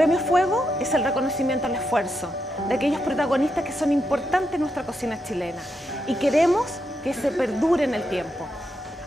Premio Fuego es el reconocimiento al esfuerzo de aquellos protagonistas que son importantes en nuestra cocina chilena y queremos que se perdure en el tiempo.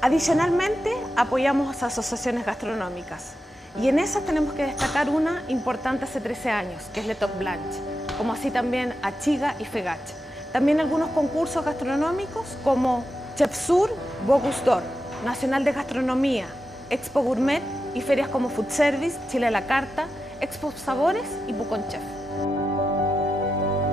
Adicionalmente, apoyamos a asociaciones gastronómicas y en esas tenemos que destacar una importante hace 13 años, que es Le Top Blanche, como así también Achiga y Fegach. También algunos concursos gastronómicos como Chef Sur, Nacional de Gastronomía, Expo Gourmet y ferias como Food Service, Chile a la Carta, Expo Sabores y Buconchef.